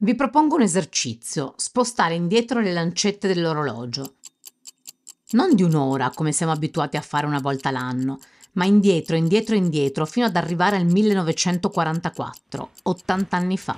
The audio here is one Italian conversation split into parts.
Vi propongo un esercizio, spostare indietro le lancette dell'orologio. Non di un'ora, come siamo abituati a fare una volta l'anno, ma indietro, indietro, indietro, fino ad arrivare al 1944, 80 anni fa.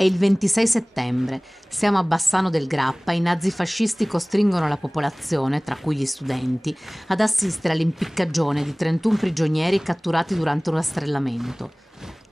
È il 26 settembre, siamo a Bassano del Grappa, i nazifascisti costringono la popolazione, tra cui gli studenti, ad assistere all'impiccagione di 31 prigionieri catturati durante un rastrellamento.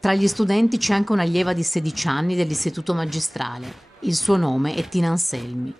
Tra gli studenti c'è anche un'allieva di 16 anni dell'istituto magistrale. Il suo nome è Tina Anselmi.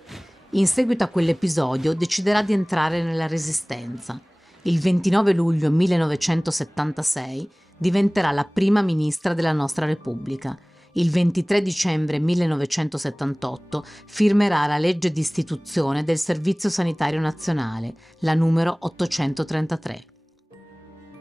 In seguito a quell'episodio deciderà di entrare nella Resistenza. Il 29 luglio 1976 diventerà la prima ministra della nostra Repubblica. Il 23 dicembre 1978 firmerà la legge di istituzione del Servizio Sanitario Nazionale, la numero 833.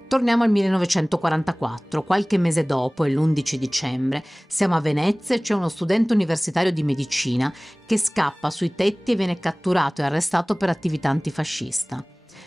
Torniamo al 1944, qualche mese dopo, l'11 dicembre, siamo a Venezia e c'è uno studente universitario di medicina che scappa sui tetti e viene catturato e arrestato per attività antifascista.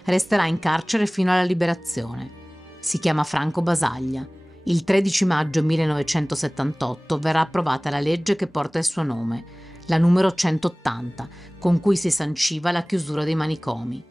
Resterà in carcere fino alla liberazione. Si chiama Franco Basaglia. Il 13 maggio 1978 verrà approvata la legge che porta il suo nome, la numero 180, con cui si sanciva la chiusura dei manicomi.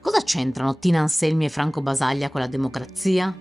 Cosa c'entrano Tina Anselmi e Franco Basaglia con la democrazia?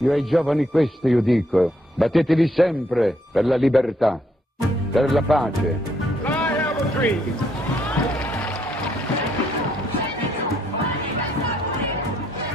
Io ai giovani questo io dico, battetevi sempre per la libertà, per la pace. I have a dream.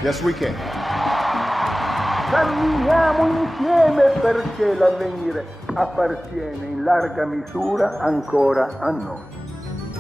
Yes, we can. Camminiamo insieme perché l'avvenire appartiene in larga misura ancora a noi.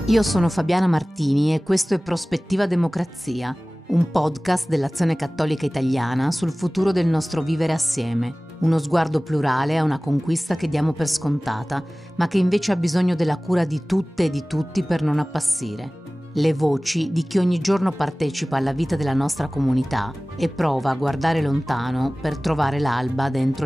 Io sono Fabiana Martini e questo è Prospettiva Democrazia, un podcast dell'Azione Cattolica Italiana sul futuro del nostro vivere assieme, uno sguardo plurale a una conquista che diamo per scontata, ma che invece ha bisogno della cura di tutte e di tutti per non appassire. Le voci di chi ogni giorno partecipa alla vita della nostra comunità e prova a guardare lontano per trovare l'alba dentro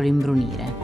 l'imbrunire.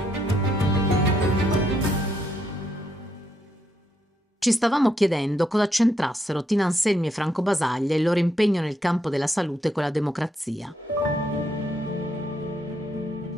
Ci stavamo chiedendo cosa c'entrassero Tina Anselmi e Franco Basaglia e il loro impegno nel campo della salute con la democrazia.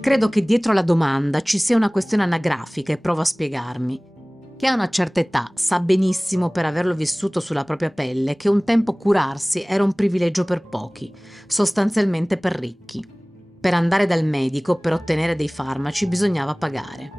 Credo che dietro la domanda ci sia una questione anagrafica e provo a spiegarmi. Chi ha una certa età sa benissimo per averlo vissuto sulla propria pelle che un tempo curarsi era un privilegio per pochi, sostanzialmente per ricchi. Per andare dal medico, per ottenere dei farmaci, bisognava pagare.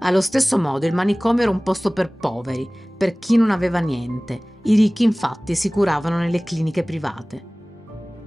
Allo stesso modo il manicomio era un posto per poveri, per chi non aveva niente. I ricchi infatti si curavano nelle cliniche private.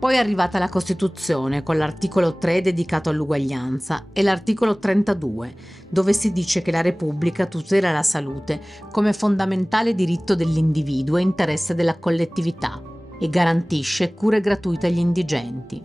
Poi è arrivata la Costituzione con l'articolo 3 dedicato all'uguaglianza e l'articolo 32 dove si dice che la Repubblica tutela la salute come fondamentale diritto dell'individuo e interesse della collettività e garantisce cure gratuite agli indigenti.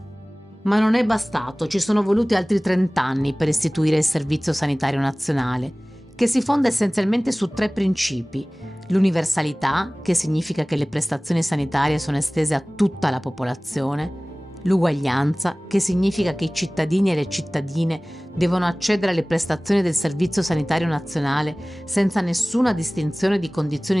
Ma non è bastato, ci sono voluti altri 30 anni per istituire il Servizio Sanitario Nazionale, che si fonda essenzialmente su tre principi. L'universalità, che significa che le prestazioni sanitarie sono estese a tutta la popolazione, l'uguaglianza, che significa che i cittadini e le cittadine devono accedere alle prestazioni del Servizio Sanitario Nazionale senza nessuna distinzione di condizioni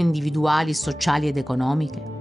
individuali, sociali ed economiche.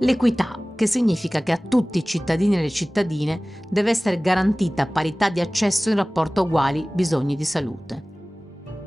L'equità, che significa che a tutti i cittadini e le cittadine deve essere garantita parità di accesso in rapporto a uguali bisogni di salute.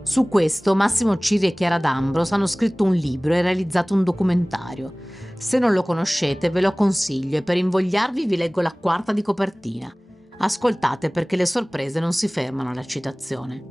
Su questo Massimo Ciri e Chiara D'Ambros hanno scritto un libro e realizzato un documentario. Se non lo conoscete ve lo consiglio e per invogliarvi vi leggo la quarta di copertina. Ascoltate perché le sorprese non si fermano alla citazione.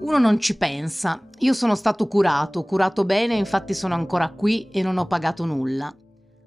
Uno non ci pensa. Io sono stato curato, curato bene, infatti sono ancora qui e non ho pagato nulla.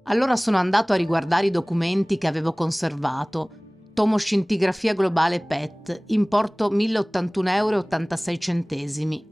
Allora sono andato a riguardare i documenti che avevo conservato. Tomo scintigrafia globale PET, importo 1081,86 euro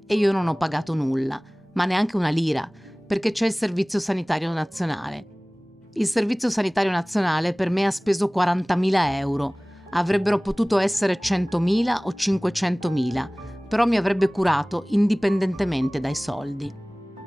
e io non ho pagato nulla, ma neanche una lira, perché c'è il Servizio Sanitario Nazionale. Il Servizio Sanitario Nazionale per me ha speso 40.000 euro. Avrebbero potuto essere 100.000 o 500.000 però mi avrebbe curato indipendentemente dai soldi.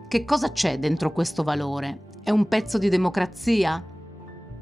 Che cosa c'è dentro questo valore? È un pezzo di democrazia?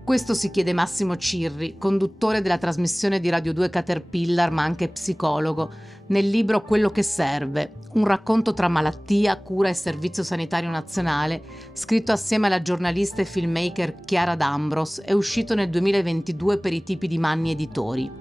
Questo si chiede Massimo Cirri, conduttore della trasmissione di Radio 2 Caterpillar, ma anche psicologo, nel libro Quello che serve, un racconto tra malattia, cura e servizio sanitario nazionale, scritto assieme alla giornalista e filmmaker Chiara D'Ambros, è uscito nel 2022 per i tipi di Manni Editori.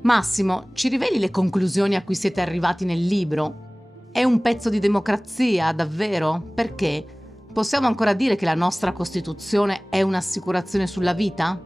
Massimo, ci riveli le conclusioni a cui siete arrivati nel libro? È un pezzo di democrazia, davvero? Perché? Possiamo ancora dire che la nostra Costituzione è un'assicurazione sulla vita?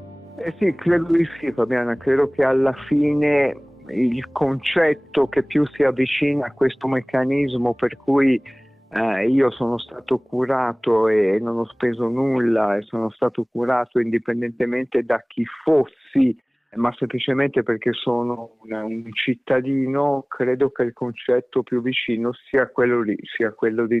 Eh sì, credo di sì, Fabiana. Credo che alla fine il concetto che più si avvicina a questo meccanismo per cui eh, io sono stato curato e non ho speso nulla e sono stato curato indipendentemente da chi fossi ma semplicemente perché sono una, un cittadino, credo che il concetto più vicino sia quello lì, sia quello di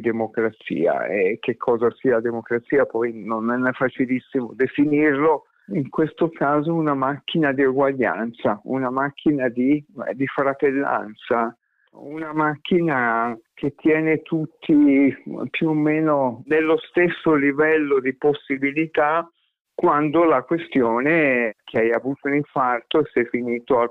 democrazia. E che cosa sia democrazia poi non è facilissimo definirlo. In questo caso una macchina di uguaglianza, una macchina di, di fratellanza, una macchina che tiene tutti più o meno nello stesso livello di possibilità quando la questione è che hai avuto un infarto e sei finito al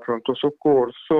pronto soccorso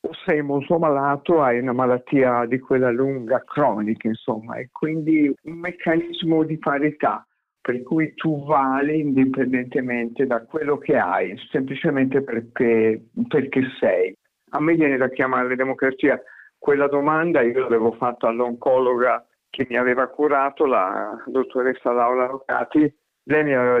o sei molto malato, hai una malattia di quella lunga, cronica, insomma, e quindi un meccanismo di parità per cui tu vali indipendentemente da quello che hai, semplicemente perché, perché sei. A me viene da chiamare democrazia. Quella domanda io l'avevo fatta all'oncologa che mi aveva curato, la dottoressa Laura Rocati, lei mi aveva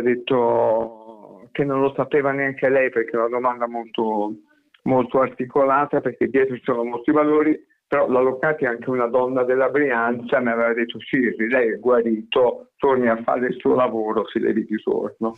detto che non lo sapeva neanche lei perché è una domanda molto, molto articolata perché dietro ci sono molti valori, però la Locati è anche una donna della Brianza, mi aveva detto sì, lei è guarito, torni a fare il suo lavoro, si levi di torno.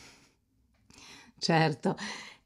Certo.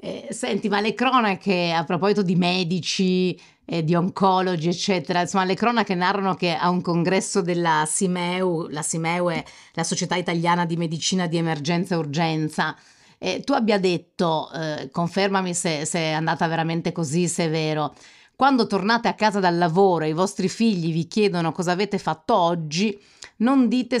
Eh, senti, ma le cronache a proposito di medici, eh, di oncologi, eccetera, insomma, le cronache narrano che a un congresso della SIMEU, la SIMEU è la Società Italiana di Medicina di Emergenza e Urgenza, eh, tu abbia detto, eh, confermami se, se è andata veramente così, se è vero, quando tornate a casa dal lavoro e i vostri figli vi chiedono cosa avete fatto oggi, non dite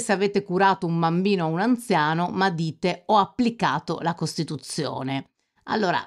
se avete curato un bambino o un anziano, ma dite ho applicato la Costituzione. Allora,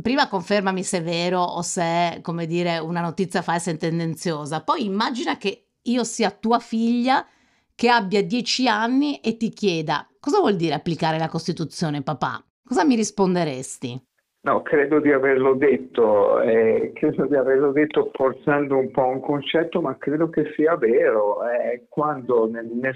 prima confermami se è vero o se è, come dire, una notizia falsa e tendenziosa. Poi immagina che io sia tua figlia che abbia dieci anni e ti chieda cosa vuol dire applicare la Costituzione, papà? Cosa mi risponderesti? No, credo di averlo detto, eh, credo di averlo detto forzando un po' un concetto, ma credo che sia vero. Eh, quando nel, nel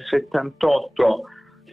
78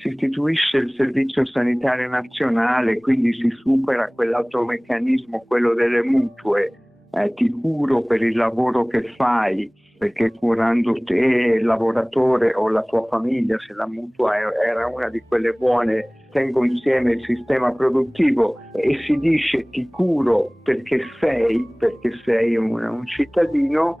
si istituisce il Servizio Sanitario Nazionale, quindi si supera quell'altro meccanismo, quello delle mutue, eh, ti curo per il lavoro che fai, perché curando te, il lavoratore o la tua famiglia, se la mutua era una di quelle buone, tengo insieme il sistema produttivo e si dice ti curo perché sei, perché sei un, un cittadino,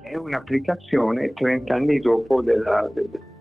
è un'applicazione 30 anni dopo della,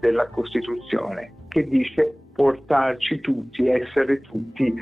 della Costituzione che dice portarci tutti, essere tutti,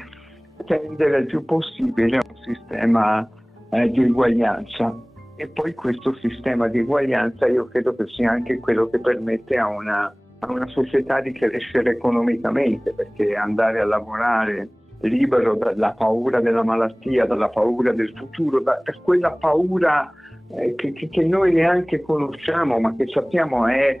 tendere il più possibile a un sistema eh, di uguaglianza. E poi questo sistema di uguaglianza io credo che sia anche quello che permette a una, a una società di crescere economicamente, perché andare a lavorare libero dalla paura della malattia, dalla paura del futuro, da, da quella paura eh, che, che, noi neanche conosciamo, ma che sappiamo è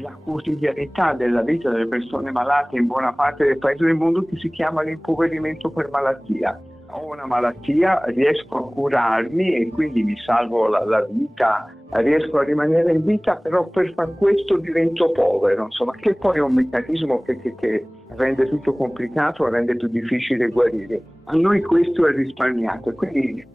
la quotidianità della vita delle persone malate in buona parte dei paesi del mondo che si chiama l'impoverimento per malattia. Ho una malattia, riesco a curarmi e quindi mi salvo la, la vita, riesco a rimanere in vita, però per far questo divento povero, insomma, che poi è un meccanismo che, che, che rende tutto complicato, rende più difficile guarire. A noi questo è risparmiato quindi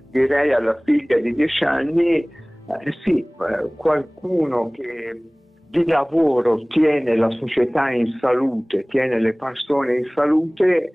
direi alla figlia di 10 anni, eh, sì, eh, qualcuno che di lavoro tiene la società in salute, tiene le persone in salute,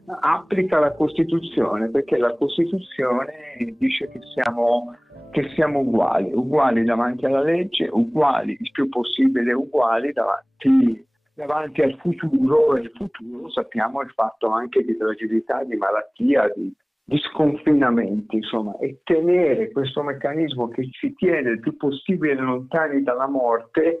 applica la Costituzione, perché la Costituzione dice che siamo, che siamo uguali, uguali davanti alla legge, uguali, il più possibile uguali davanti, davanti al futuro, e il futuro sappiamo è fatto anche di fragilità, di malattia, di, di sconfinamenti, insomma, e tenere questo meccanismo che ci tiene il più possibile lontani dalla morte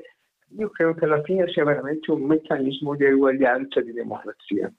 io credo che alla fine sia veramente un meccanismo di eguaglianza di democrazia.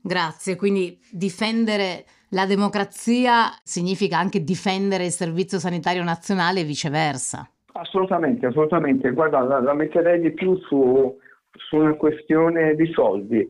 Grazie, quindi difendere la democrazia significa anche difendere il Servizio Sanitario Nazionale e viceversa. Assolutamente, assolutamente. Guarda, la, la metterei di più su, su una questione di soldi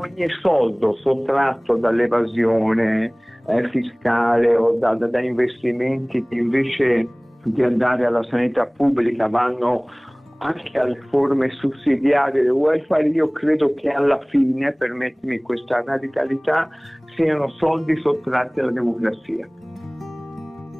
ogni soldo sottratto dall'evasione, eh, fiscale o da, da, da investimenti che invece di andare alla sanità pubblica vanno anche alle forme sussidiarie del welfare, io credo che alla fine, permettimi questa radicalità, siano soldi sottratti alla democrazia.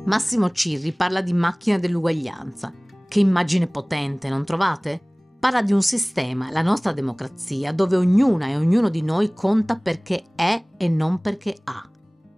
Massimo Cirri parla di macchina dell'uguaglianza. Che immagine potente, non trovate? Parla di un sistema, la nostra democrazia, dove ognuna e ognuno di noi conta perché è e non perché ha.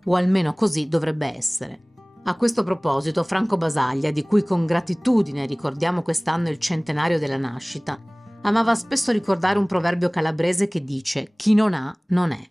O almeno così dovrebbe essere. A questo proposito, Franco Basaglia, di cui con gratitudine ricordiamo quest'anno il centenario della nascita, amava spesso ricordare un proverbio calabrese che dice chi non ha non è.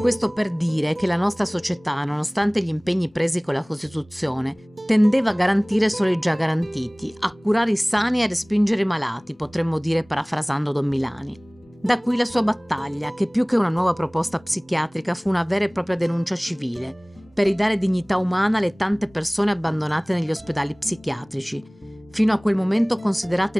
Questo per dire che la nostra società, nonostante gli impegni presi con la Costituzione, tendeva a garantire solo i già garantiti, a curare i sani e a respingere i malati, potremmo dire parafrasando Don Milani. Da qui la sua battaglia, che più che una nuova proposta psichiatrica fu una vera e propria denuncia civile, per ridare dignità umana alle tante persone abbandonate negli ospedali psichiatrici, fino a quel momento considerate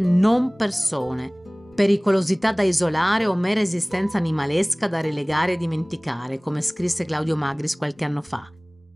non persone, pericolosità da isolare o mera esistenza animalesca da relegare e dimenticare, come scrisse Claudio Magris qualche anno fa.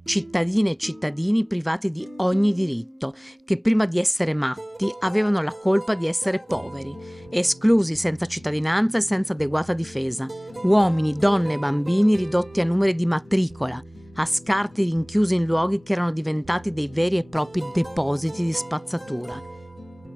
Cittadine e cittadini privati di ogni diritto, che prima di essere matti avevano la colpa di essere poveri, esclusi senza cittadinanza e senza adeguata difesa, uomini, donne e bambini ridotti a numeri di matricola, a scarti rinchiusi in luoghi che erano diventati dei veri e propri depositi di spazzatura,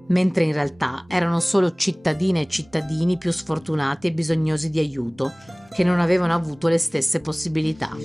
mentre in realtà erano solo cittadine e cittadini più sfortunati e bisognosi di aiuto, che non avevano avuto le stesse possibilità.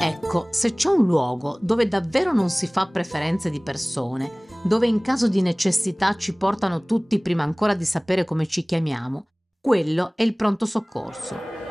Ecco, se c'è un luogo dove davvero non si fa preferenze di persone, dove in caso di necessità ci portano tutti prima ancora di sapere come ci chiamiamo, quello è il pronto soccorso.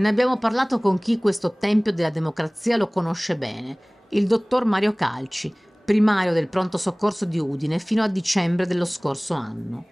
Ne abbiamo parlato con chi questo tempio della democrazia lo conosce bene, il dottor Mario Calci, primario del pronto soccorso di Udine fino a dicembre dello scorso anno.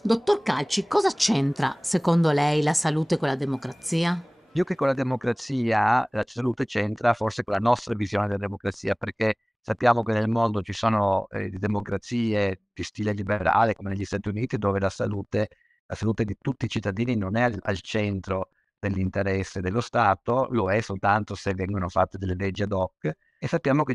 Dottor Calci, cosa c'entra, secondo lei, la salute con la democrazia? Più che con la democrazia, la salute c'entra forse con la nostra visione della democrazia, perché sappiamo che nel mondo ci sono eh, democrazie di stile liberale, come negli Stati Uniti, dove la salute, la salute di tutti i cittadini non è al, al centro dell'interesse dello Stato, lo è soltanto se vengono fatte delle leggi ad hoc e sappiamo che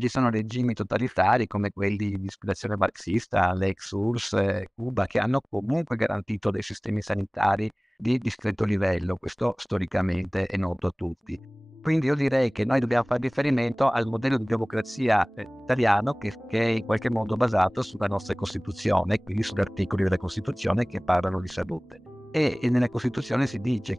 ci sono regimi totalitari come quelli di ispirazione marxista, l'ex URSS, Cuba, che hanno comunque garantito dei sistemi sanitari di discreto livello, questo storicamente è noto a tutti. Quindi io direi che noi dobbiamo fare riferimento al modello di democrazia eh, italiano che, che, è in qualche modo basato sulla nostra Costituzione, quindi sugli articoli della Costituzione che parlano di salute e, nella Costituzione si dice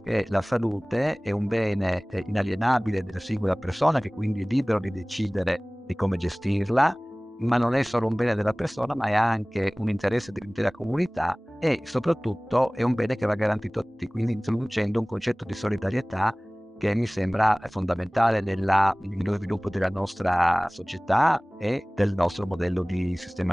che la salute è un bene eh, inalienabile della singola persona che quindi è libero di decidere di come gestirla, ma non è solo un bene della persona, ma è anche un interesse dell'intera comunità e soprattutto è un bene che va garantito a tutti, quindi introducendo un concetto di solidarietà che mi sembra fondamentale nella, nello sviluppo della nostra società e del nostro modello di sistema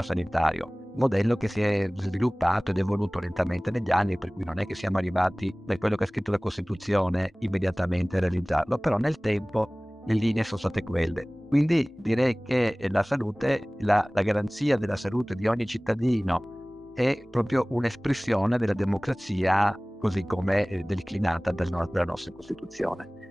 sanitario modello che si è sviluppato ed evoluto lentamente negli anni, per cui non è che siamo arrivati da quello che ha scritto la Costituzione immediatamente a realizzarlo, però nel tempo le linee sono state quelle. Quindi direi che la salute, la, la garanzia della salute di ogni cittadino è proprio un'espressione della democrazia così come è declinata dal, dalla nostra Costituzione.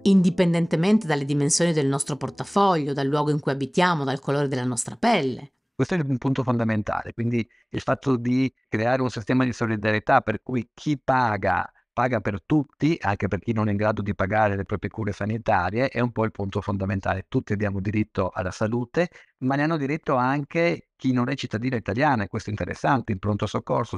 Indipendentemente dalle dimensioni del nostro portafoglio, dal luogo in cui abitiamo, dal colore della nostra pelle. Questo è un punto fondamentale, quindi il fatto di creare un sistema di solidarietà per cui chi paga paga per tutti, anche per chi non è in grado di pagare le proprie cure sanitarie, è un po' il punto fondamentale. Tutti abbiamo diritto alla salute, ma ne hanno diritto anche chi non è cittadino italiano, e questo è interessante, in pronto soccorso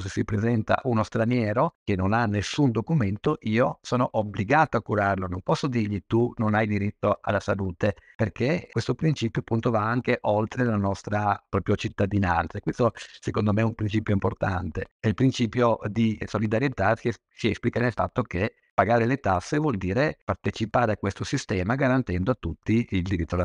se si presenta uno straniero che non ha nessun documento, io sono obbligato a curarlo, non posso dirgli tu non hai diritto alla salute, perché questo principio appunto va anche oltre la nostra propria cittadinanza, e questo secondo me è un principio importante, è il principio di solidarietà che si esplica nel fatto che pagare le tasse vuol dire partecipare a questo sistema garantendo a tutti il diritto alla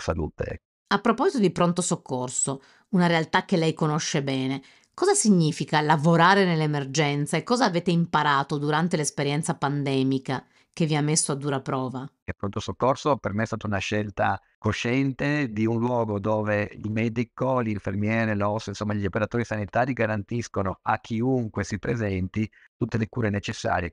salute. A proposito di pronto soccorso, una realtà che lei conosce bene, cosa significa lavorare nell'emergenza e cosa avete imparato durante l'esperienza pandemica che vi ha messo a dura prova? Il pronto soccorso per me è stata una scelta cosciente di un luogo dove il medico, l'infermiere, l'OS, insomma gli operatori sanitari garantiscono a chiunque si presenti tutte le cure necessarie,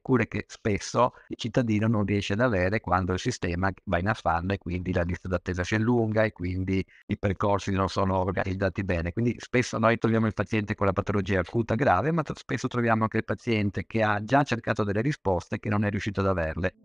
cure che spesso il cittadino non riesce ad avere quando il sistema va in affanno e quindi la lista d'attesa si allunga e quindi i percorsi non sono organizzati bene. Quindi spesso noi troviamo il paziente con la patologia acuta grave, ma spesso troviamo anche il paziente che ha già cercato delle risposte e che non è riuscito ad averle.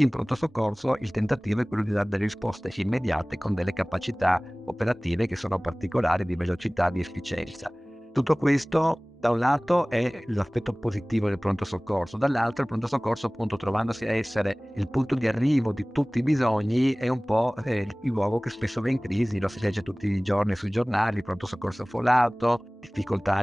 In pronto soccorso il tentativo è quello di dare delle risposte immediate con delle capacità operative che sono particolari di velocità e di efficienza. Tutto questo da un lato è l'aspetto positivo del pronto soccorso, dall'altro il pronto soccorso appunto trovandosi a essere il punto di arrivo di tutti i bisogni è un po' eh, il luogo che spesso va in crisi, lo si legge tutti i giorni sui giornali, pronto soccorso affollato, difficoltà a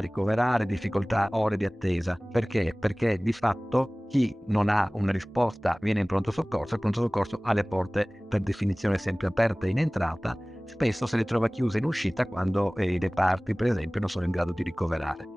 ricoverare, difficoltà ore di attesa. Perché? Perché di fatto chi non ha una risposta viene in pronto soccorso, il pronto soccorso ha le porte per definizione sempre aperte in entrata, spesso se le trova chiuse in uscita quando eh, i reparti per esempio non sono in grado di ricoverare.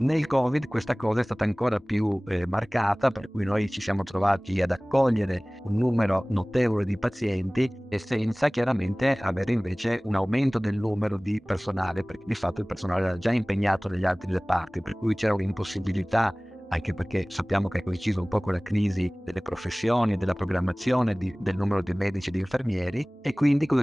Nel Covid questa cosa è stata ancora più eh, marcata, per cui noi ci siamo trovati ad accogliere un numero notevole di pazienti e senza chiaramente avere invece un aumento del numero di personale, perché di fatto il personale era già impegnato negli altri reparti, per cui c'era un'impossibilità anche perché sappiamo che è coinciso un po' con la crisi delle professioni della programmazione di, del numero di medici e di infermieri e quindi cosa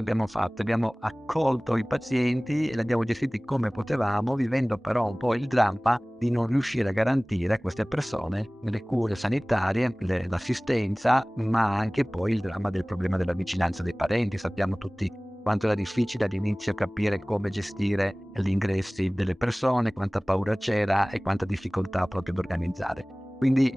abbiamo fatto? Abbiamo accolto i pazienti e li abbiamo gestiti come potevamo, vivendo però un po' il dramma di non riuscire a garantire a queste persone le cure sanitarie, le, l'assistenza, ma anche poi il dramma del problema della vicinanza dei parenti. Sappiamo tutti quanto era difficile all'inizio capire come gestire gli ingressi delle persone, quanta paura c'era e quanta difficoltà proprio ad organizzare. Quindi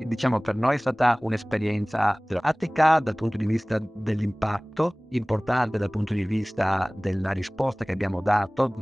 diciamo per noi è stata un'esperienza drammatica dal punto di vista dell'impatto, importante dal punto di vista della risposta che abbiamo dato.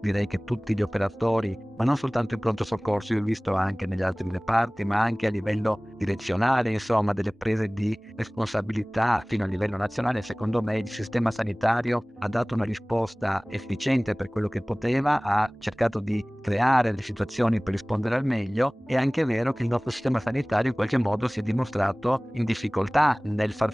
Direi che tutti gli operatori, ma non soltanto in pronto soccorso, io ho visto anche negli altri reparti, ma anche a livello direzionale, insomma, delle prese di responsabilità fino a livello nazionale, secondo me il sistema sanitario ha dato una risposta efficiente per quello che poteva, ha cercato di creare le situazioni per rispondere al meglio. È anche vero che il nostro sistema sanitario in qualche modo si è dimostrato in difficoltà nel far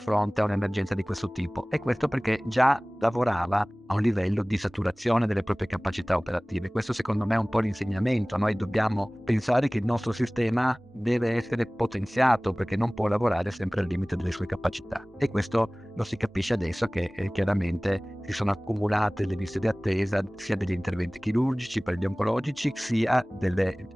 fronte a un'emergenza di questo tipo e questo perché già lavorava a un livello di saturazione delle proprie capacità operative. Questo secondo me è un po' l'insegnamento, noi dobbiamo pensare che il nostro sistema deve essere potenziato perché non può lavorare sempre al limite delle sue capacità e questo lo si capisce adesso che eh, chiaramente si sono accumulate le liste di attesa sia degli interventi chirurgici per gli oncologici sia delle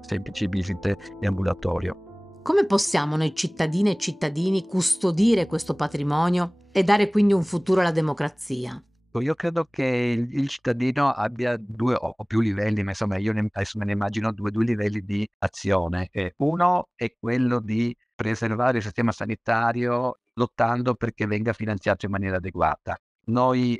semplici visite di ambulatorio. Come possiamo noi cittadine e cittadini custodire questo patrimonio e dare quindi un futuro alla democrazia? Io credo che il, cittadino abbia due o più livelli, ma insomma io ne, adesso me ne immagino due, due livelli di azione. Uno è quello di preservare il sistema sanitario lottando perché venga finanziato in maniera adeguata. Noi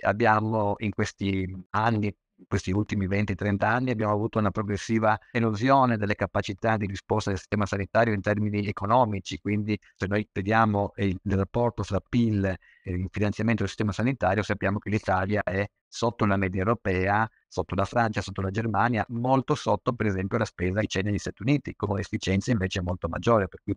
abbiamo in questi anni questi ultimi 20-30 anni abbiamo avuto una progressiva erosione delle capacità di risposta del sistema sanitario in termini economici, quindi se noi vediamo il, il rapporto fra PIL e il finanziamento del sistema sanitario sappiamo che l'Italia è sotto la media europea, sotto la Francia, sotto la Germania, molto sotto per esempio la spesa che c'è negli Stati Uniti, con un'efficienza invece molto maggiore, per cui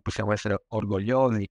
possiamo essere orgogliosi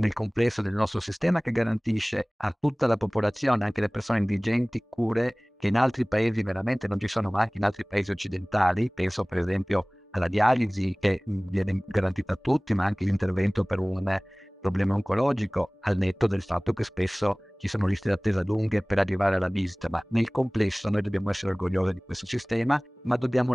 nel complesso del nostro sistema che garantisce a tutta la popolazione, anche le persone indigenti, cure che in altri paesi veramente non ci sono mai, in altri paesi occidentali. Penso per esempio alla dialisi che viene garantita a tutti, ma anche l'intervento per un problema oncologico, al netto del fatto che spesso ci sono liste d'attesa lunghe per arrivare alla visita, ma nel complesso noi dobbiamo essere orgogliosi di questo sistema, ma dobbiamo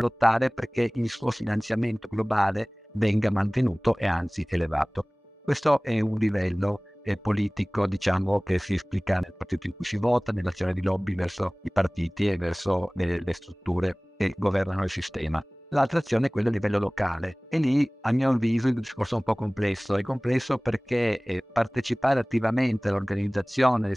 lottare perché il suo finanziamento globale venga mantenuto e anzi elevato. Questo è un livello eh, politico, diciamo, che si esplica nel partito in cui si vota, nell'azione di lobby verso i partiti e verso le, le strutture che governano il sistema. L'altra azione è quella a livello locale e lì a mio avviso il discorso è un po' complesso. È complesso perché eh, partecipare attivamente all'organizzazione del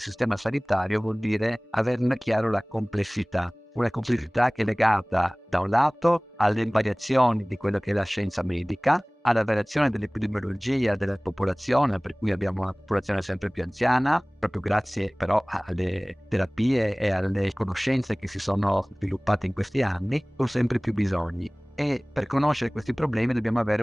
sistema sanitario vuol dire averne chiaro la complessità una complessità che è legata da un lato alle variazioni di quello che è la scienza medica, alla variazione dell'epidemiologia della popolazione, per cui abbiamo una popolazione sempre più anziana, proprio grazie però alle terapie e alle conoscenze che si sono sviluppate in questi anni, con sempre più bisogni. e per conoscere questi problemi dobbiamo avere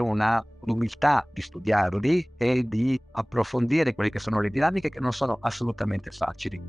una, un'umiltà di studiarli e di approfondire quelle che sono le dinamiche che non sono assolutamente facili.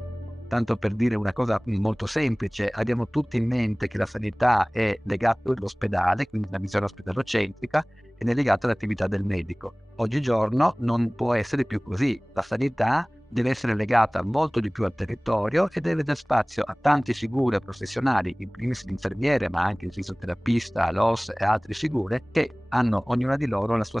Tanto per dire una cosa molto semplice, abbiamo tutti in mente che la sanità è legata all'ospedale, quindi una visione ospedalocentrica, ed è legata all'attività del medico. Oggigiorno non può essere più così. La sanità deve essere legata molto di più al territorio e deve dare spazio a tante figure professionali, in primis l'infermiere, ma anche il fisioterapista, l'OS e altre figure, che hanno ognuna di loro la sua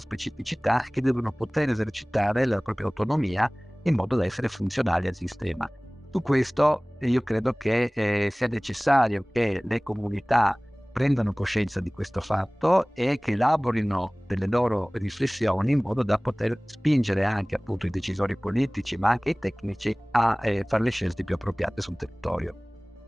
specificità e che devono poter esercitare la propria autonomia in modo da essere funzionali al sistema. Su questo io credo che eh, sia necessario che le comunità prendano coscienza di questo fatto e che elaborino delle loro riflessioni in modo da poter spingere anche appunto i decisori politici ma anche i tecnici a eh, fare le scelte più appropriate sul territorio.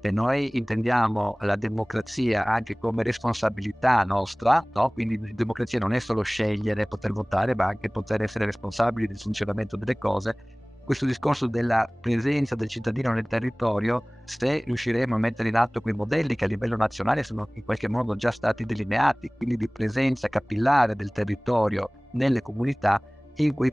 Se noi intendiamo la democrazia anche come responsabilità nostra, no? quindi democrazia non è solo scegliere, poter votare, ma anche poter essere responsabili del funzionamento delle cose, questo discorso della presenza del cittadino nel territorio, se riusciremo a mettere in atto quei modelli che a livello nazionale sono in qualche modo già stati delineati, quindi di presenza capillare del territorio nelle comunità, in quei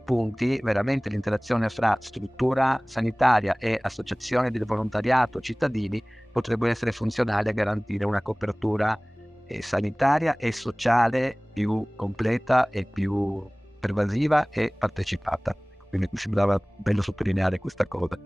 punti veramente l'interazione fra struttura sanitaria e associazione di volontariato cittadini potrebbe essere funzionale a garantire una copertura eh, sanitaria e sociale più completa e più pervasiva e partecipata. Quindi mi sembrava bello sottolineare questa cosa.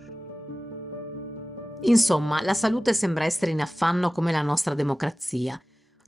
Insomma, la salute sembra essere in affanno come la nostra democrazia.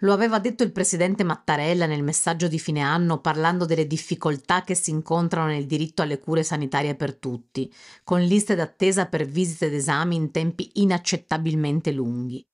Lo aveva detto il presidente Mattarella nel messaggio di fine anno parlando delle difficoltà che si incontrano nel diritto alle cure sanitarie per tutti, con liste d'attesa per visite ed esami in tempi inaccettabilmente lunghi.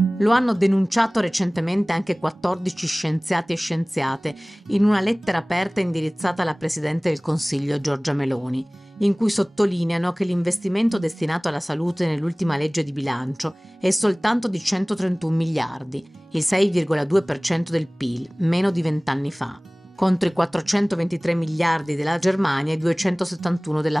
Lo hanno denunciato recentemente anche 14 scienziati e scienziate in una lettera aperta indirizzata alla Presidente del Consiglio Giorgia Meloni, in cui sottolineano che l'investimento destinato alla salute nell'ultima legge di bilancio è soltanto di 131 miliardi, il 6,2% del PIL, meno di vent'anni fa, contro i 423 miliardi della Germania e i 271 della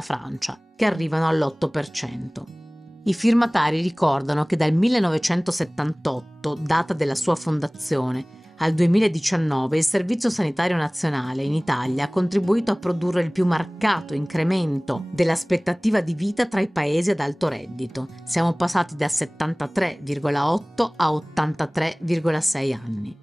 Francia, che arrivano all'8%. I firmatari ricordano che dal 1978, data della sua fondazione, al 2019 il Servizio Sanitario Nazionale in Italia ha contribuito a produrre il più marcato incremento dell'aspettativa di vita tra i paesi ad alto reddito. Siamo passati da 73,8 a 83,6 anni.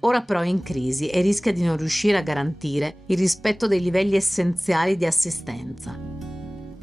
Ora però è in crisi e rischia di non riuscire a garantire il rispetto dei livelli essenziali di assistenza.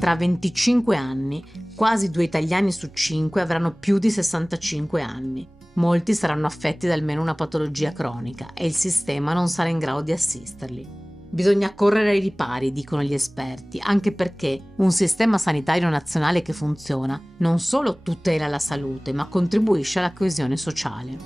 Tra 25 anni Quasi due italiani su cinque avranno più di 65 anni. Molti saranno affetti da almeno una patologia cronica e il sistema non sarà in grado di assisterli. Bisogna correre ai ripari, dicono gli esperti, anche perché un sistema sanitario nazionale che funziona non solo tutela la salute, ma contribuisce alla coesione sociale.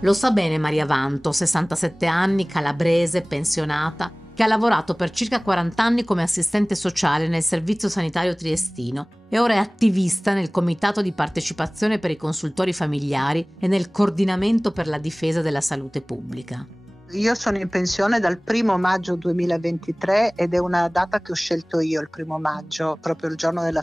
Lo sa bene Maria Vanto, 67 anni, calabrese, pensionata, che ha lavorato per circa 40 anni come assistente sociale nel Servizio Sanitario Triestino e ora è attivista nel Comitato di Partecipazione per i Consultori Familiari e nel Coordinamento per la Difesa della Salute Pubblica. Io sono in pensione dal primo maggio 2023 ed è una data che ho scelto io, il primo maggio, proprio il giorno della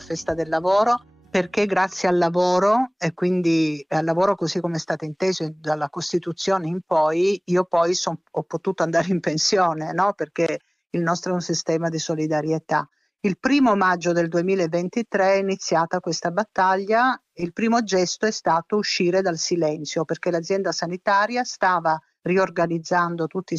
festa del lavoro, perché grazie al lavoro e quindi al lavoro così come è stato inteso dalla Costituzione in poi, io poi son, ho potuto andare in pensione, no? perché il nostro è un sistema di solidarietà. Il primo maggio del 2023 è iniziata questa battaglia. Il primo gesto è stato uscire dal silenzio perché l'azienda sanitaria stava riorganizzando tutti i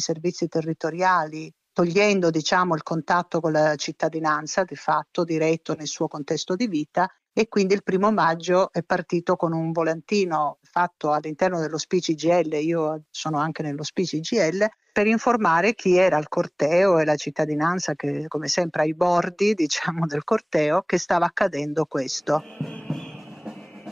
servizi territoriali, togliendo diciamo, il contatto con la cittadinanza di fatto diretto nel suo contesto di vita e quindi il primo maggio è partito con un volantino fatto all'interno dello SPICIGL, io sono anche nello SPICIGL, per informare chi era al corteo e la cittadinanza che come sempre ai bordi diciamo, del corteo che stava accadendo questo.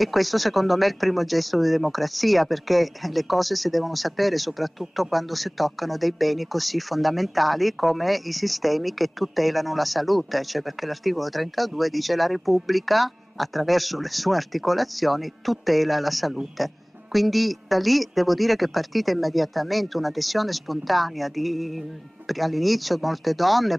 E questo secondo me è il primo gesto di democrazia perché le cose si devono sapere soprattutto quando si toccano dei beni così fondamentali come i sistemi che tutelano la salute, cioè perché l'articolo 32 dice la Repubblica attraverso le sue articolazioni tutela la salute. Quindi da lì devo dire che è partita immediatamente un'adesione spontanea di all'inizio molte donne,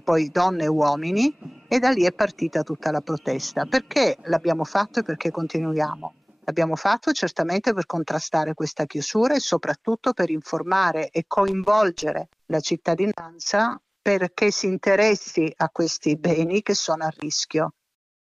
poi donne e uomini e da lì è partita tutta la protesta. Perché l'abbiamo fatto e perché continuiamo? L'abbiamo fatto certamente per contrastare questa chiusura e soprattutto per informare e coinvolgere la cittadinanza perché si interessi a questi beni che sono a rischio.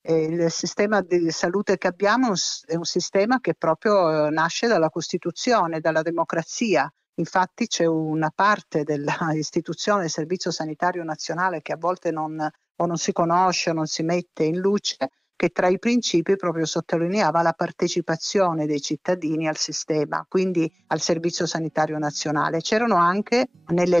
E il sistema di salute che abbiamo è un sistema che proprio eh, nasce dalla Costituzione, dalla democrazia. Infatti c'è una parte dell'istituzione del Servizio Sanitario Nazionale che a volte non, o non si conosce o non si mette in luce, che tra i principi proprio sottolineava la partecipazione dei cittadini al sistema, quindi al Servizio Sanitario Nazionale. C'erano anche nelle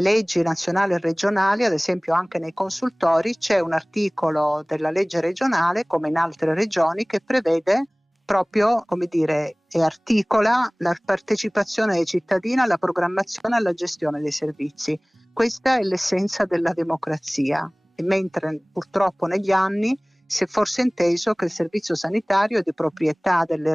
leggi nazionali e regionali, ad esempio anche nei consultori, c'è un articolo della legge regionale, come in altre regioni, che prevede proprio, come dire, e articola la partecipazione dei cittadini alla programmazione e alla gestione dei servizi. Questa è l'essenza della democrazia, e mentre purtroppo negli anni si è forse inteso che il servizio sanitario è di proprietà delle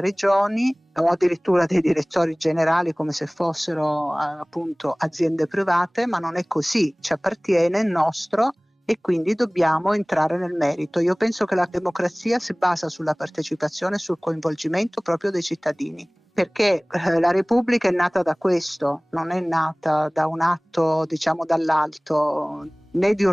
regioni o addirittura dei direttori generali come se fossero appunto aziende private, ma non è così, ci appartiene, è nostro e quindi dobbiamo entrare nel merito. Io penso che la democrazia si basa sulla partecipazione e sul coinvolgimento proprio dei cittadini, perché eh, la Repubblica è nata da questo, non è nata da un atto diciamo dall'alto né di un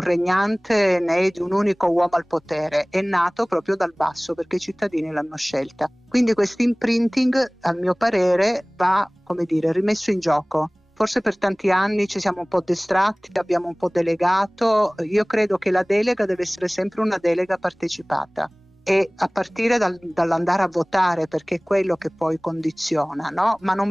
regnante né di un unico uomo al potere, è nato proprio dal basso perché i cittadini l'hanno scelta. Quindi questo imprinting, a mio parere, va, come dire, rimesso in gioco. Forse per tanti anni ci siamo un po' distratti, abbiamo un po' delegato. Io credo che la delega deve essere sempre una delega partecipata e a partire dal, dall'andare a votare perché è quello che poi condiziona, no? Ma non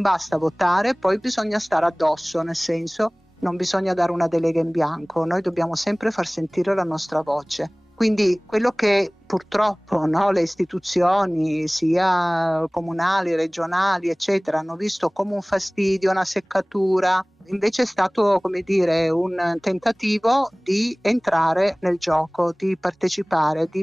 basta votare, poi bisogna stare addosso, nel senso non bisogna dare una delega in bianco, noi dobbiamo sempre far sentire la nostra voce. Quindi quello che purtroppo no, le istituzioni, sia comunali, regionali, eccetera, hanno visto come un fastidio, una seccatura, invece è stato come dire, un tentativo di entrare nel gioco, di partecipare, di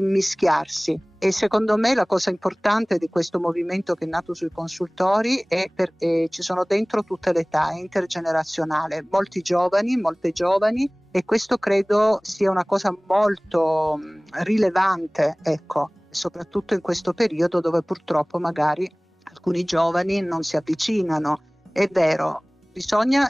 mischiarsi. E secondo me la cosa importante di questo movimento che è nato sui consultori è che ci sono dentro tutte le età, è intergenerazionale, molti giovani, molte giovani e questo credo sia una cosa molto rilevante, ecco, soprattutto in questo periodo dove purtroppo magari alcuni giovani non si avvicinano. È vero, bisogna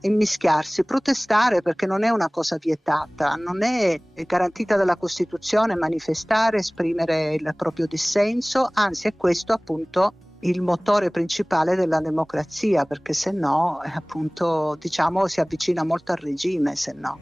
immischiarsi, protestare perché non è una cosa vietata, non è garantita dalla Costituzione manifestare, esprimere il proprio dissenso, anzi è questo appunto il motore principale della democrazia, perché se no eh, appunto diciamo si avvicina molto al regime, se no.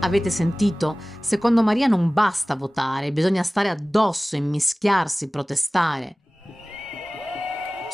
Avete sentito? Secondo Maria non basta votare, bisogna stare addosso, immischiarsi, protestare.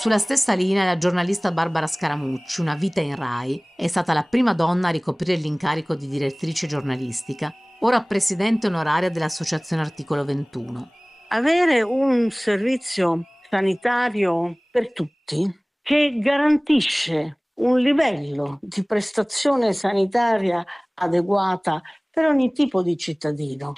Sulla stessa linea la giornalista Barbara Scaramucci, Una vita in Rai, è stata la prima donna a ricoprire l'incarico di direttrice giornalistica, ora presidente onoraria dell'Associazione Articolo 21. Avere un servizio sanitario per tutti che garantisce un livello di prestazione sanitaria adeguata per ogni tipo di cittadino,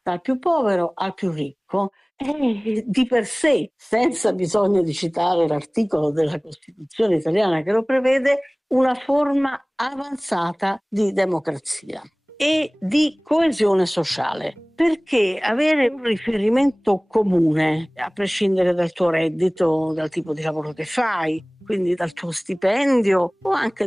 dal più povero al più ricco, è di per sé, senza bisogno di citare l'articolo della Costituzione italiana che lo prevede, una forma avanzata di democrazia e di coesione sociale. Perché avere un riferimento comune, a prescindere dal tuo reddito, dal tipo di lavoro che fai, quindi dal tuo stipendio o anche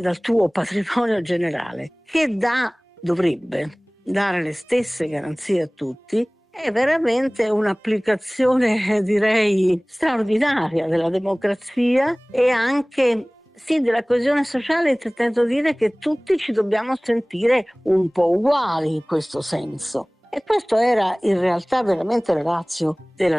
dal tuo patrimonio generale, che dà, dovrebbe dare le stesse garanzie a tutti, è veramente un'applicazione, direi, straordinaria della democrazia e anche sì, della coesione sociale intendo dire che tutti ci dobbiamo sentire un po' uguali in questo senso. E questo era in realtà veramente la razio della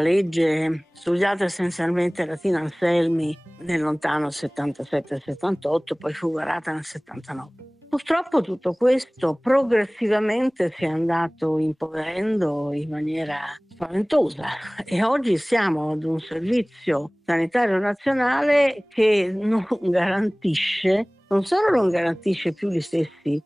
legge studiata essenzialmente da Tina Anselmi nel lontano 77-78, poi fu varata nel 79. Purtroppo tutto questo progressivamente si è andato impoverendo in maniera spaventosa e oggi siamo ad un servizio sanitario nazionale che non garantisce, non solo non garantisce più gli stessi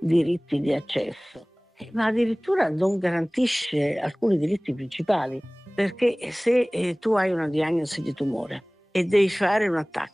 diritti di accesso, ma addirittura non garantisce alcuni diritti principali, perché se eh, tu hai una diagnosi di tumore e devi fare un TAC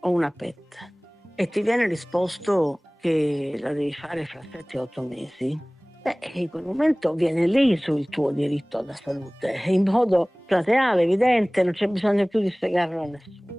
o una PET e ti viene risposto che la devi fare fra 7-8 mesi, eh, in quel momento viene leso il tuo diritto alla salute in modo plateale, evidente, non c'è bisogno più di spiegarlo a nessuno.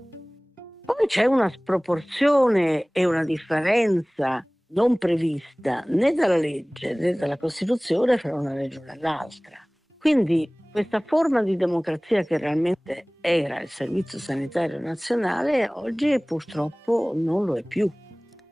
Poi c'è una sproporzione e una differenza non prevista né dalla legge né dalla Costituzione fra una regione e l'altra. Quindi questa forma di democrazia che realmente era il Servizio Sanitario Nazionale oggi purtroppo non lo è più.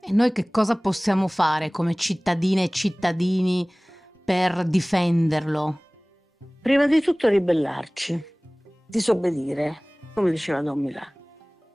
E noi che cosa possiamo fare come cittadine e cittadini per difenderlo? Prima di tutto ribellarci, disobbedire, come diceva Don Milà,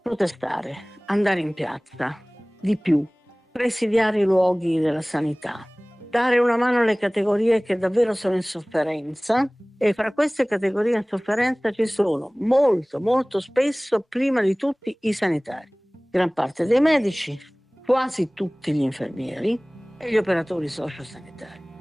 protestare, andare in piazza, di più, presidiare i luoghi della sanità, dare una mano alle categorie che davvero sono in sofferenza e fra queste categorie in sofferenza ci sono molto, molto spesso, prima di tutti, i sanitari, gran parte dei medici, quasi tutti gli infermieri e gli operatori sociosanitari.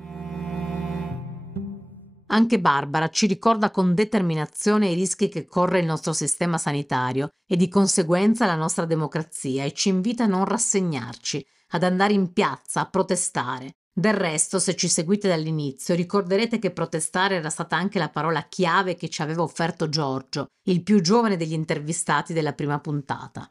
Anche Barbara ci ricorda con determinazione i rischi che corre il nostro sistema sanitario e di conseguenza la nostra democrazia e ci invita a non rassegnarci, ad andare in piazza a protestare. Del resto, se ci seguite dall'inizio, ricorderete che protestare era stata anche la parola chiave che ci aveva offerto Giorgio, il più giovane degli intervistati della prima puntata.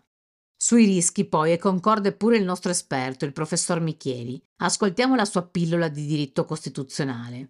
Sui rischi poi è concorde pure il nostro esperto, il professor Michieli. Ascoltiamo la sua pillola di diritto costituzionale.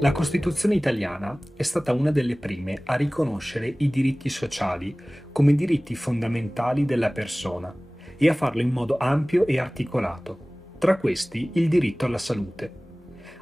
La Costituzione italiana è stata una delle prime a riconoscere i diritti sociali come diritti fondamentali della persona e a farlo in modo ampio e articolato. Tra questi il diritto alla salute.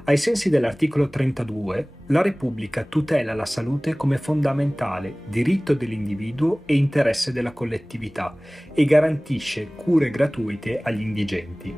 Ai sensi dell'articolo 32, la Repubblica tutela la salute come fondamentale diritto dell'individuo e interesse della collettività e garantisce cure gratuite agli indigenti.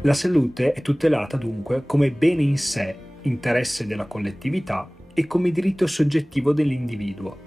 La salute è tutelata dunque come bene in sé interesse della collettività e come diritto soggettivo dell'individuo.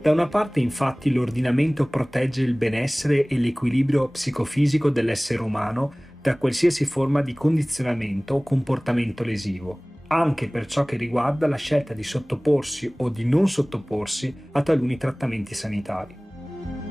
Da una parte infatti l'ordinamento protegge il benessere e l'equilibrio psicofisico dell'essere umano da qualsiasi forma di condizionamento o comportamento lesivo, anche per ciò che riguarda la scelta di sottoporsi o di non sottoporsi a taluni trattamenti sanitari.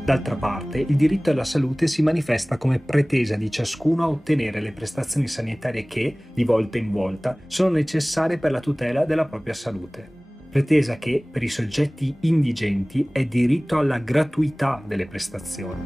D'altra parte, il diritto alla salute si manifesta come pretesa di ciascuno a ottenere le prestazioni sanitarie che, di volta in volta, sono necessarie per la tutela della propria salute. Pretesa che, per i soggetti indigenti, è diritto alla gratuità delle prestazioni.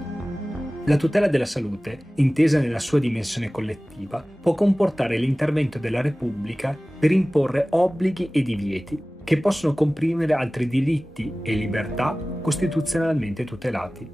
La tutela della salute, intesa nella sua dimensione collettiva, può comportare l'intervento della Repubblica per imporre obblighi e divieti che possono comprimere altri diritti e libertà costituzionalmente tutelati.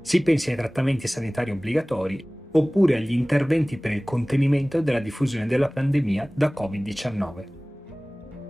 Si pensi ai trattamenti sanitari obbligatori oppure agli interventi per il contenimento della diffusione della pandemia da Covid-19.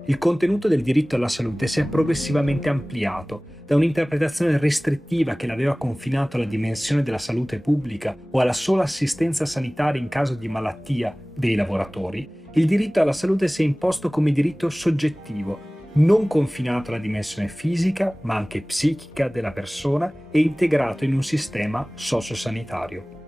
Il contenuto del diritto alla salute si è progressivamente ampliato da un'interpretazione restrittiva che l'aveva confinato alla dimensione della salute pubblica o alla sola assistenza sanitaria in caso di malattia dei lavoratori, il diritto alla salute si è imposto come diritto soggettivo non confinato alla dimensione fisica, ma anche psichica della persona e integrato in un sistema sociosanitario.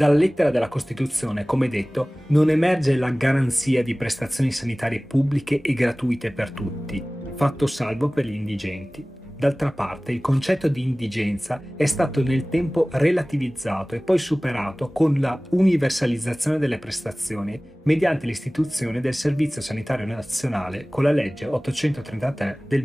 Dalla lettera della Costituzione, come detto, non emerge la garanzia di prestazioni sanitarie pubbliche e gratuite per tutti, fatto salvo per gli indigenti. D'altra parte, il concetto di indigenza è stato nel tempo relativizzato e poi superato con la universalizzazione delle prestazioni mediante l'istituzione del Servizio Sanitario Nazionale con la legge 833 del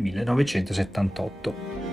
1978.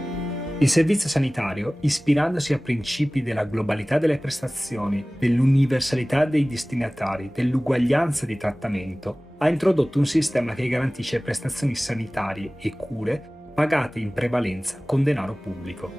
Il servizio sanitario, ispirandosi a principi della globalità delle prestazioni, dell'universalità dei destinatari, dell'uguaglianza di trattamento, ha introdotto un sistema che garantisce prestazioni sanitarie e cure pagate in prevalenza con denaro pubblico.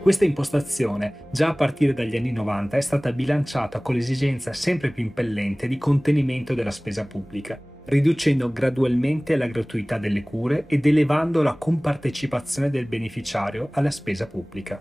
Questa impostazione, già a partire dagli anni 90, è stata bilanciata con l'esigenza sempre più impellente di contenimento della spesa pubblica, riducendo gradualmente la gratuità delle cure ed elevando la compartecipazione del beneficiario alla spesa pubblica.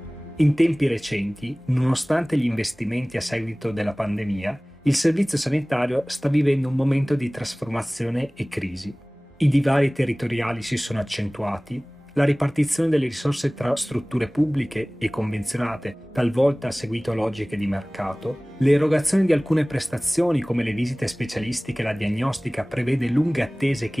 In tempi recenti, nonostante gli investimenti a seguito della pandemia, il servizio sanitario sta vivendo un momento di trasformazione e crisi. I divari territoriali si sono accentuati, la ripartizione delle risorse tra strutture pubbliche e convenzionate talvolta ha seguito logiche di mercato, le erogazioni di alcune prestazioni come le visite specialistiche e la diagnostica prevede lunghe attese che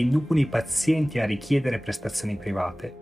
inducono i pazienti a richiedere prestazioni private.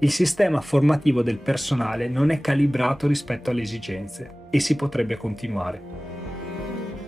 Il sistema formativo del personale non è calibrato rispetto alle esigenze. e si potrebbe continuare.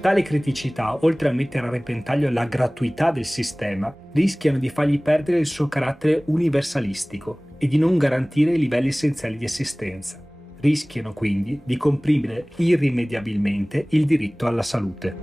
Tale criticità, oltre a mettere a repentaglio la gratuità del sistema, rischiano di fargli perdere il suo carattere universalistico e di non garantire i livelli essenziali di assistenza. Rischiano quindi di comprimere irrimediabilmente il diritto alla salute.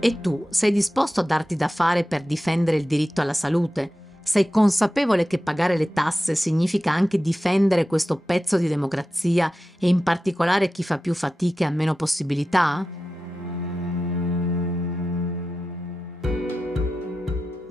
E tu sei disposto a darti da fare per difendere il diritto alla salute? Sei consapevole che pagare le tasse significa anche difendere questo pezzo di democrazia e in particolare chi fa più fatica e ha meno possibilità?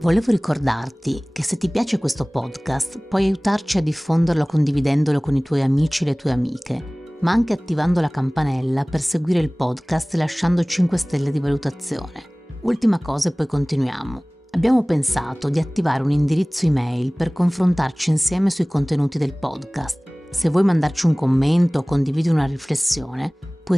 Volevo ricordarti che se ti piace questo podcast puoi aiutarci a diffonderlo condividendolo con i tuoi amici e le tue amiche, ma anche attivando la campanella per seguire il podcast e lasciando 5 stelle di valutazione. Ultima cosa e poi continuiamo. Abbiamo pensato di attivare un indirizzo email per confrontarci insieme sui contenuti del podcast. Se vuoi mandarci un commento o condividi una riflessione, puoi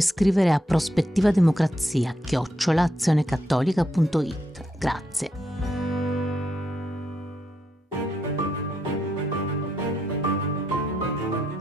scrivere a prospettivademocrazia chiocciolaazionecattolica.it. Grazie.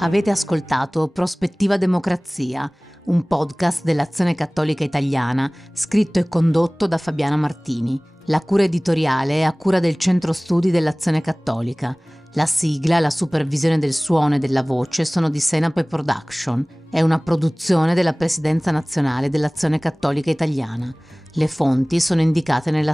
Avete ascoltato Prospettiva Democrazia, un podcast dell'Azione Cattolica Italiana, scritto e condotto da Fabiana Martini. La cura editoriale è a cura del Centro Studi dell'Azione Cattolica. La sigla, la supervisione del suono e della voce sono di Senape Production. È una produzione della Presidenza Nazionale dell'Azione Cattolica Italiana. Le fonti sono indicate nella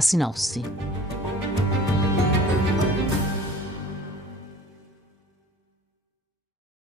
sinossi.